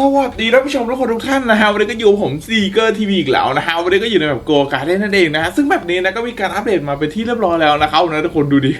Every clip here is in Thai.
สวัสดีท่านผู้ชมทุกคนทุกท่านนะฮะวันนี้ก็อยู่ผมซีเกอร์ทีวีอีกแล้วนะฮะวันนี้ก็อยู่ในแบบโกการ์เด้นนั่นเองนะฮะซึ่งแบบนี้นะก็มีการอัปเดตมาเป็นที่เรียบร้อยแล้วนะครับนะทุกคนดูดิ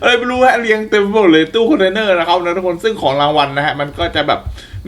อะไรไม่รู้ฮะเรียงเต็มหมดเลยตู้คอนเทนเนอร์นะครับนะทุกคนซึ่งของรางวัลนะฮะมันก็จะแบบ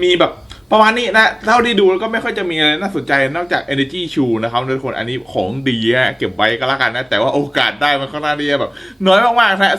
มีแบบประมาณนี้นะเท่าที่ดูแล้วก็ไม่ค่อยจะมีอะไรน่าสนใจนอกจาก Energy Shoe นะครับนะทุกคนอันนี้ของดีฮะเก็บไว้ก็แล้วกันนะ แต่ว่าโอกาสได้มันค่อนข้างที่จะแบบ น้อยมากๆนะ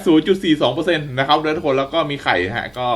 0.42%นะครับทุกคนแล้วก็มีไข่ฮะก็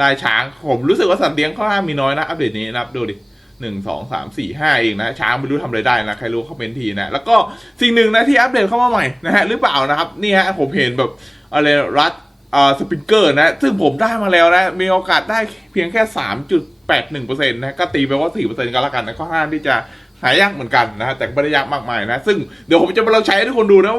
นายช้างผมรู้สึกว่าสัตว์เลี้ยงค่อนข้างมีน้อยนะ อัปเดตนี้นะครับดูดิหนึ่งสองสามสี่ห้าเองนะ ช้างไม่รู้ทำอะไรได้นะ ใครรู้คอมเมนต์ทีนะ แล้วก็สิ่งหนึ่งนะที่อัปเดตเข้ามาใหม่นะฮะหรือเปล่านะครับ นี่ฮะผมเห็นแบบอะไรรัดอ่าสปริงเกอร์นะ ซึ่งผมได้มาแล้วนะ มีโอกาสได้เพียงแค่สามจุดแปดหนึ่งเปอร์เซ็นต์นะ ก็ตีไปว่าสี่เปอร์เซ็นต์ก็แล้วกันนะค่อนข้างที่จะหายากเหมือนกันนะแต่ก็ไม่ได้ยากมากมายนะ ซึ่งเดี๋ยวผมจะมาลองใช้ให้ทุกคนดูนะว่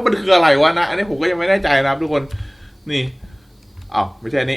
ามันคืออะไรวะนะ อันนี้ผมก็ยังไม่แน่ใจนะครับทุกคน นี่อ้าวไม่ใช่อัน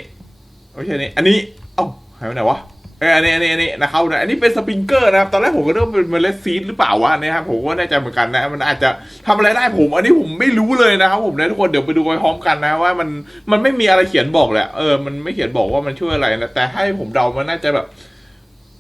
นี้ไม่ใช่นี่อันนี้ เอ้าหายไปไหนวะเอยอันนี้อันนี้อันนี้นะครับนะอันนี้เป็นสปริงเกอร์นะครับ ตอนแรกผมก็นึกว่าเป็นเมล็ดซีดหรือเปล่าวะนี่ยครับผมก็ไม่แน่ใจเหมือนกันนะ มันอาจจะทำอะไรได้ผม อันนี้ผมไม่รู้เลยนะครับผมนะทุกคนเดี๋ยวไปดูไปพร้อมกันนะว่ามันมันไม่มีอะไรเขียนบอกเละเออมันไม่เขียนบอกว่ามันช่วยอะไรนะแต่ให้ผมเดามันน่าจะแบบ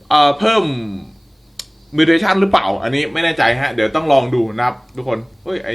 เอ่อเพิ่มมิเทชันหรือเปล่า อันนี้ไม่แน่ใจฮะ เดี๋ยวต้องลองดูนะครับ ทุกคนเฮ้ยไอ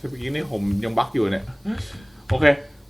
สปริงนี่ผมยังบั๊กอยู่เนี่ยโอเค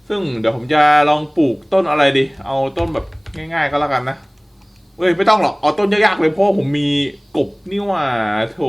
ซึ่งเดี๋ยวผมจะลองปลูกต้นอะไรดี เอาต้นแบบง่าย ๆ ก็แล้วกันนะเอ้ยไม่ต้องหรอกเอาต้นยากๆเลยเพราะผมมีกบนี่ว่าโถ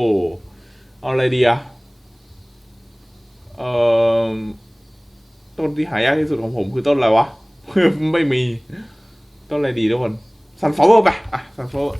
เอาอะไรดีอะเอ่อต้นที่หายากที่สุดของผมคือต้นอะไรวะไม่มีต้นอะไรดีทุกคนซันฟลาวเวอร์ไปอะซันฟลาวเวอร์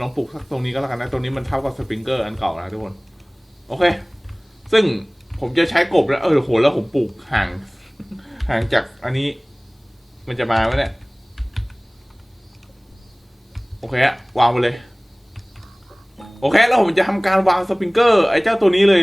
ลองปลูกสักตรงนี้ก็แล้วกันนะตรงนี้มันเท่ากับสปริงเกอร์อันเก่านะทุกคน โอเค ซึ่งผมจะใช้กบแล้วเออโหแล้วผมปลูกห่าง ห่างจากอันนี้ มันจะมาไหมเนี่ย โอเคอะวางไปเลย โอเค แล้วผมจะทำการวางสปริงเกอร์ ไอ้เจ้าตัวนี้เลย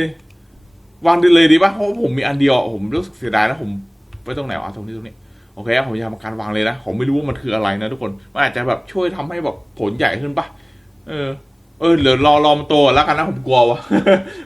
วางเลยดีป่ะเพราะผมมีอันเดียวผมรู้สึกเสียดายนะผมไว้ตรงไหนวะตรงนี้ตรงนี้โอเคผมจะทำการวางเลยนะ ผมไม่รู้ว่ามันคืออะไรนะทุกคน มันอาจจะแบบช่วยทำให้แบบผลใหญ่ขึ้นป่ะเออ เออเดี๋ยวรอรอมันโตแล้วกันนะผมกลัววะ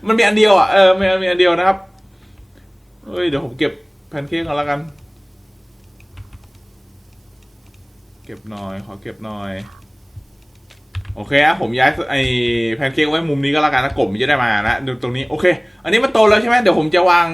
มันมีอันเดียวอะ เออมีมีอันเดียวนะครับ เอ้ยเดี๋ยวผมเก็บ แพนเค้กก่อนล้วกัน เก็บหน่อย ขอเก็บหน่อย โอเคอะผมย้ายไอแพนเค้กไว้มุมนี้ก็แล้วกันนะกบมันจะได้มานะดูตรงนี้โอเค อันนี้มันโตแล้วใช่ไหมเดี๋ยวผมจะวาง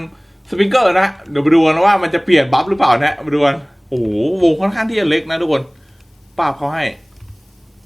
สปริงเกอร์นะเดี๋ยวไปดูกันว่ามันจะเปลี่ยนบัฟหรือเปล่านะมาดูกันโอ้โหวงค่อนข้างที่จะเล็กนะทุกคนป้าบเขาให้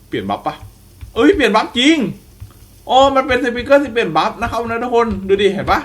เปลี่ยนบัฟปะเอ้ยเปลี่ยนบัฟจริงอ๋อมันเป็นสปริงเกอร์ที่เปลี่ยนบัฟนะครับนะทุกคนดูดิเห็นปะ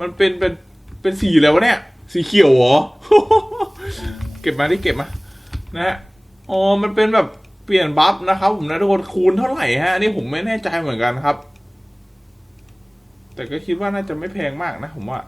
มันเป็นเป็นเป็นสีอะไรวะเนี่ย สีเขียวเหรอ เก็บมาไดิเก็บมานะฮะอ๋อ มันเป็นแบบเปลี่ยนบัฟนะครับผมนะทุกคนคูณเท่าไหร่ฮะนี่ผมไม่แน่ใจเหมือนกันครับ แต่ก็คิดว่าน่าจะไม่แพงมากนะ ผมว่า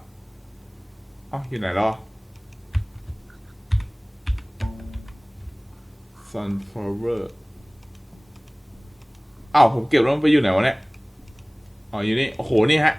อ๋ออยู่ไหนแล้ว sunflower อ้าวผมเก็บแล้วมันไปอยู่ไหนวะเนี่ย อ๋ออยู่นี่ โอ้โห นี่ฮะ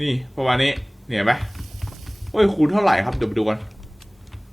นี่ประมาณนี้เนี่ยไหม โอ้ยคูณเท่าไหร่ครับเดี๋ยวไปดูกัน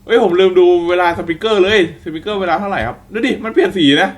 เอ้ยผมลืมดูเวลาสปีกเกอร์เลยสปีกเกอร์เวลาเท่าไหร่ครับดูดิมันเปลี่ยนสีนะ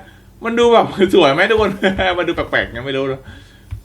มันดูแบบสวยไหมทุกคน มันดูแปลกๆยังไม่รู้นะ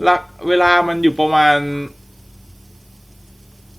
ละเวลามันอยู่ประมาณ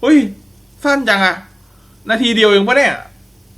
เฮ้ย สั้นจังอะนาทีเดียวเองปะเนี่ย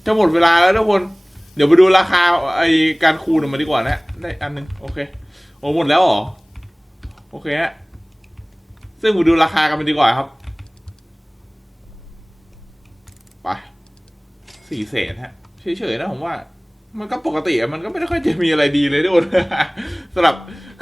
จะหมดเวลาแล้วทุกคน เดี๋ยวไปดูราคาไอการคูณออกมาดีกว่านะได้อันหนึงโอเคโอ้หมดแล้วหรอ โอเคฮะซึ่งมาดูราคากันไปดีกว่าครับ ไปสี่แสนฮะเฉยๆนะผมว่า มันก็ปกติมันก็ไม่ได้ค่อยจะมีอะไรดีเลยทุกคนสำหรับ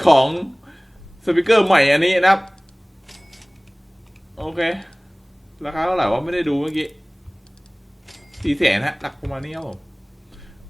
ของสปีกเกอร์ใหม่อันนี้นะครับ โอเค ราคาเท่าไหร่ว่าไม่ได้ดูเมื่อกี้สี่แสนฮะหลักประมาณนี้ครับผม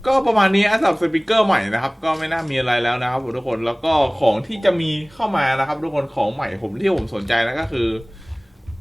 ก็ประมาณนี้สำหรับสปีกเกอร์ใหม่นะครับ ก็ไม่น่ามีอะไรแล้วนะครับทุกคนแล้วก็ของที่จะมีเข้ามานะครับ ทุกคนของใหม่ผมที่ผมสนใจนะก็คือ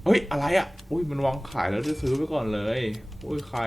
เฮ้ย อะไรอะ อุ้ยมันวางขายแล้วจะซื้อไปก่อนเลย อุ้ยใคร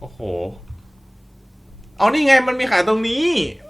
โอ้โห เอานี่ไงมันมีขายตรงนี้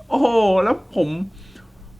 โอ้โห แล้วผม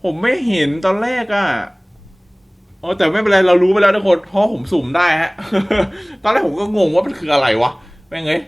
ผมไม่เห็นตอนแรกอะอ๋อแต่ไม่เป็นไรเรารู้ไปแล้วทุกคนเพราะผมสุ่มได้ฮะ ตอนแรกผมก็งงว่ามันคืออะไรวะแม่งเอ้ย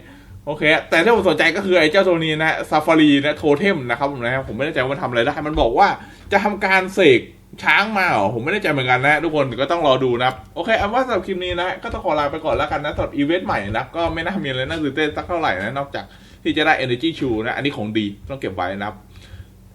โอเค แต่ที่ผมสนใจก็คือไอ้เจ้าตัวนี้นะซาฟารีนะโทเทมนะครับผมนะครับผมไม่แน่ใจว่ามันทำอะไรได้ มันบอกว่าจะทำการเสก ช้างมาเหรอผมไม่แน่ใจเหมือนกันนะ ทุกคนก็ต้องรอดูนะครับ โอเคเอาว่าสำหรับคลิปนี้นะ ก็ต้องขอลาไปก่อนแล้วกันนะสำหรับอีเวนต์ใหม่นะก็ไม่น่ามีอะไรน่าตื่นเต้นสักเท่าไหร่นะนอกจากที่จะได้ Energy Shoe นะ อันนี้ของดีต้องเก็บไว้นะครับ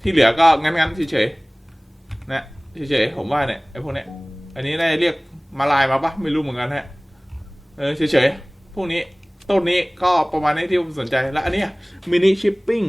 ที่เหลือก็งั้นๆเฉยๆนะเฉยๆผมว่าเนี่ยไอ้พวกเนี้ยอันนี้น่าจะเรียกมาลายมาปะไม่รู้เหมือนกันฮะเออเฉยๆพวกนี้ต้นนี้ก็ประมาณนี้ที่ผมสนใจแล้วอันนี้มินิชิปปิ้ง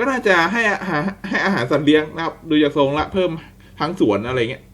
ก็น่าจะให้อาหารให้อาหารสัตว์เลี้ยงนะครับ ดูจากทรงละเพิ่มทั้งสวนอะไรเงี้ย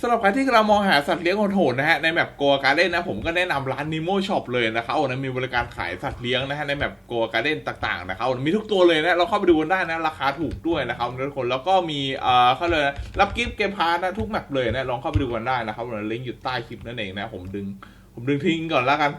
สำหรับใครที่กำลังมองหาสัตว์เลี้ยงโหดๆนะฮะในแบบโกการ์เด้นนะผมก็แนะนำร้านนิโมช็อปเลยนะครับโอ้นะมีบริการขายสัตว์เลี้ยงนะฮะในแบบโกการ์เด้นต่างๆนะครับมีทุกตัวเลยนะเราเข้าไปดูกันได้นะราคาถูกด้วยนะครับทุกคนแล้วก็มีเอ่อเขาเลยนะรับกิฟต์เกมพาร์นะทุกแมปเลยนะลองเข้าไปดูกันได้นะครับลิงก์อยู่ใต้คลิปนั่นเองนะผมดึง ผมดึงทิ้งก่อนแล้วกัน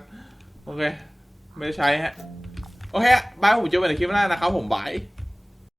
โอเคไม่ใช้ฮะ โอเคบายผมเจอกันในคลิปหน้านะครับผมบาย